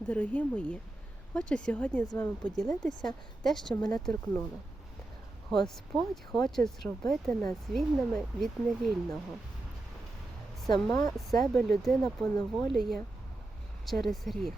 Дорогі мої, хочу сьогодні з вами поділитися те, що мене торкнуло. Господь хоче зробити нас вільними від невільного. Сама себе людина поневолює через гріх.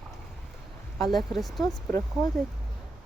Але Христос приходить,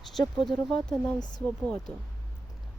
щоб подарувати нам свободу.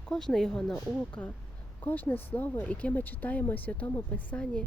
Кожна його наука, кожне слово, яке ми читаємо в Святому Писанні,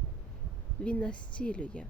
Він нас цілює.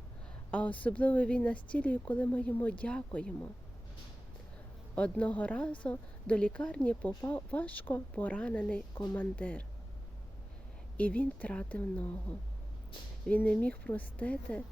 А особливо він нас цілює, коли ми йому дякуємо. Одного разу до лікарні попав важко поранений командир, і він втратив ногу. Він не міг простити,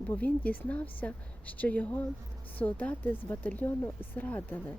бо він дізнався, що його солдати з батальйону зрадили.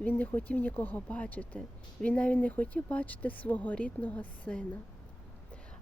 Він не хотів нікого бачити, він навіть не хотів бачити свого рідного сина.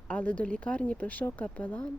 Але до лікарні прийшов капелан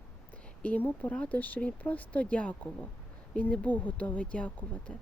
і йому порадив, що він просто дякував. Він не був готовий дякувати.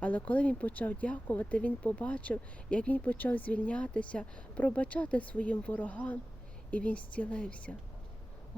Але коли він почав дякувати, він побачив, як він почав звільнятися, пробачати своїм ворогам, і він зцілився.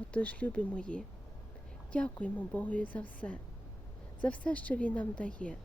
Отож, любі мої, дякуємо Богу за все, за все, що Він нам дає.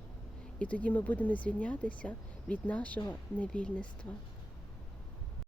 І тоді ми будемо звільнятися від нашого невільництва.